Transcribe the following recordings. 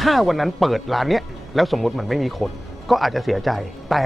ถ้าวันนั้นเปิดร้านเนี้ยแล้วสมมุติมันไม่มีคน ก็อาจจะเสียใจ แต่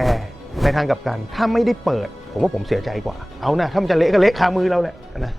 ในทางกลับกันถ้าไม่ได้เปิด ผมว่าผมเสียใจกว่า เอานะถ้ามันจะเละก็เละคามือเราแหละนะ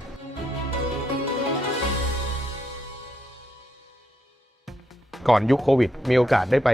ก่อนยุคโควิดมีโอกาสได้ไป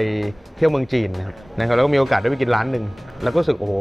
เที่ยวเมืองจีนนะครับนะครับแล้วก็มีโอกาสได้ไปกินร้านหนึ่งแล้วก็รู้สึกโอ้โห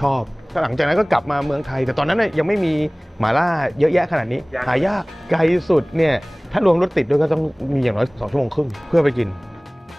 ชอบก็หลังจากนั้นก็กลับมาเมืองไทย แต่ตอนนั้นน่ยยังไม่มีหมาล่าเยอะแยะขนาดนี้หายากไกลสุดเนี่ยถ้ารวมรถติดด้วยก็ต้องมีอย่างน้อยสองชั่วโมงครึ่งเพื่อไปกิน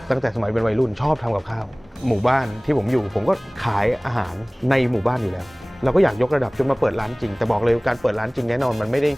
ตั้งแต่สมัยเป็นวัยรุ่นชอบทำกับข้าว หมู่บ้านที่ผมอยู่ ผมก็ขายอาหารในหมู่บ้านอยู่แล้ว เราก็อยากยกระดับจนมาเปิดร้านจริง แต่บอกเลยการเปิดร้านจริงแน่นอนมันไม่ได้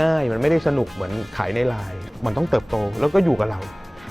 ง่ายมันไม่ได้สนุกเหมือนขายในไลน์มันต้องเติบโตแล้วก็อยู่กับเรา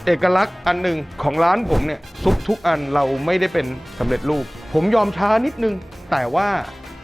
เอกลักษณ์อันหนึ่งของร้านผมเนี่ยซุปทุกอันเราไม่ได้เป็นสำเร็จรูป ผมยอมช้านิดนึง แต่ว่า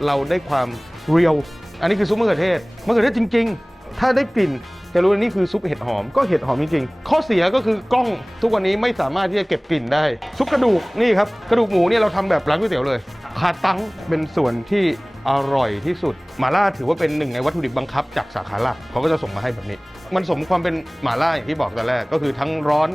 เราได้ความเรียลอันนี้คือซุปมะเขือเทศมะเขือเทศจริง ๆ ถ้าได้กลิ่นจะรู้ว่านี่คือซุปเห็ดหอมก็เห็ดหอมจริงๆ ข้อเสียก็คือกล้องทุกวันนี้ไม่สามารถที่จะเก็บกลิ่นได้ ซุปกระดูกนี่ครับกระดูกหมูเนี่ยเราทำแบบร้านก๋วยเตี๋ยวเลยคาตังเป็นส่วนที่อร่อยที่สุดหม่าล่าถือว่าเป็นหนึ่งในวัตถุดิบบังคับจากสาขาหลักเขาก็จะส่งมาให้แบบนี้ มันสมความเป็นหม่าล่าอย่างที่บอกแต่แรกก็คือทั้งร้อน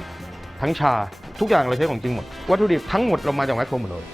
ทั้งชาทุกอย่างเราใช้ของจริงหมด วัตถุดิบทั้งหมดเรามาจากแมคโครหมดเลย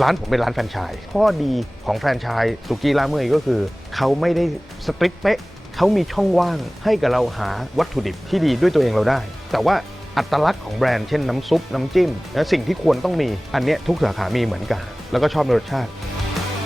ร้านผมเป็นร้านแฟรนไชส์ข้อดีของแฟรนไชส์สุกี้ราเมยก็คือ เขาไม่ได้สตริกเป๊ะเขามีช่องว่างให้กับเราหาวัตถุดิบที่ดีด้วยตัวเองเราได้ แต่ว่าอัตลักษณ์ของแบรนด์เช่นน้ำซุป น้ำจิ้มและสิ่งที่ควรต้องมีอันเนี้ยทุกสาขามีเหมือนกัน แล้วก็ชอบในรสชาติ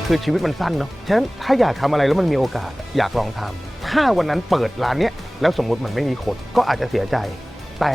คือชีวิตมันสั้นเนาะฉะนั้นถ้าอยากทำอะไรแล้วมันมีโอกาสอยากลองทำถ้าวันนั้นเปิดร้านเนี้ยแล้วสมมุติมันไม่มีคนก็อาจจะเสียใจ แต่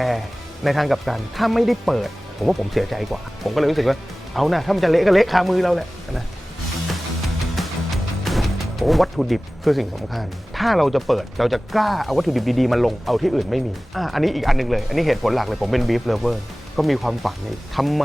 ในทางกลับกันถ้าไม่ได้เปิด ผมว่าผมเสียใจกว่า ผมก็เลยรู้สึกว่า เอานะถ้ามันจะเละก็เละคามือเราแหละนะผมว่าวัตถุดิบคือสิ่งสำคัญ ถ้าเราจะเปิดเราจะกล้าเอาวัตถุดิบดีๆมาลงเอาที่อื่นไม่มีอะอันนี้อีกอันหนึงเลย อันนี้เหตุผลหลักเลยผมเป็นบีฟเลเวอร์ก็มีความฝันนี่ทำไม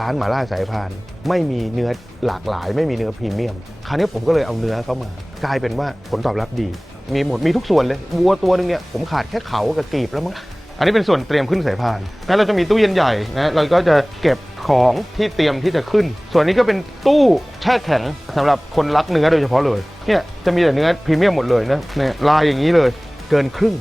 ร้านหมาล่าสายพาน ไม่มีเนื้อหลากหลาย ไม่มีเนื้อพรีเมียม คราวนี้ผมก็เลยเอาเนื้อเข้ามา กลายเป็นว่าผลตอบรับดี มีหมดมีทุกส่วนเลยวัวตัวหนึงเนี่ยผมขาดแค่เขากับกรีบแล้วมั้งอันนี้เป็นส่วนเตรียมขึ้นสายพานงั้นเราจะมีตู้เย็นใหญ่นะเราก็จะเก็บ ของที่เตรียมที่จะขึ้น ส่วนนี้ก็เป็นตู้แช่แข็งสำหรับคนรักเนื้อโดยเฉพาะเลยเนี่ยจะมีแต่เนื้อพรีเมียมหมดเลยนะเนี่ยลายอย่างนี้เลยเกินครึ่ง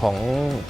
ของ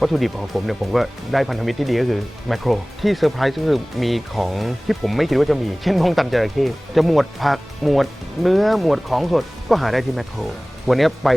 วัตถุดิบของผมเนี่ยผมก็ได้พันธมิตรที่ดีก็คือแมคโคร ที่เซอร์ไพรส์ก็คือมีของที่ผมไม่คิดว่าจะมี เช่นพองตันจระเข้จะหมวดผักหมวดเนื้อหมวดของสดก็หาได้ที่แมคโคร วันนี้ไป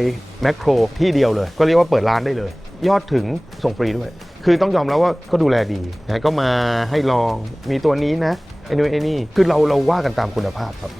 แมคโครที่เดียวเลย ก็เรียกว่าเปิดร้านได้เลย ยอดถึงส่งฟรีด้วย คือต้องยอมแล้วว่าก็ดูแลดีนะก็มาให้ลองมีตัวนี้นะไอ้นู่นไอ้นี่คือเราเราว่ากันตามคุณภาพครับ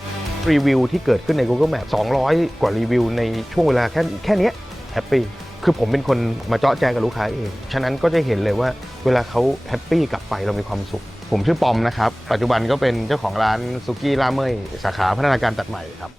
รีวิวที่เกิดขึ้นใน Google Map 200 กว่ารีวิวในช่วงเวลาแค่แค่นี้แฮปปี้คือผมเป็นคนมาเจาะแจงกับลูกค้าเอง ฉะนั้นก็จะเห็นเลยว่าเวลาเขาแฮปปี้กลับไปเรามีความสุข ผมชื่อปอมนะครับ ปัจจุบันก็เป็นเจ้าของร้านซุกี้ราเมยสาขาพัฒนาการตัดใหม่ครับ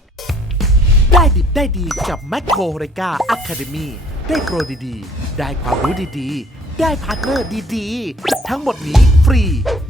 ได้ดิบได้ดีกับแม c โครเรกาอะคาเดมี ได้โปรดีๆ ได้ความรู้ดีๆ ได้พาร์ทเนอร์ดีๆ ทั้งหมดนี้ฟรี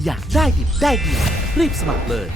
อยากได้ดิบได้ดี รีบสมัครเลย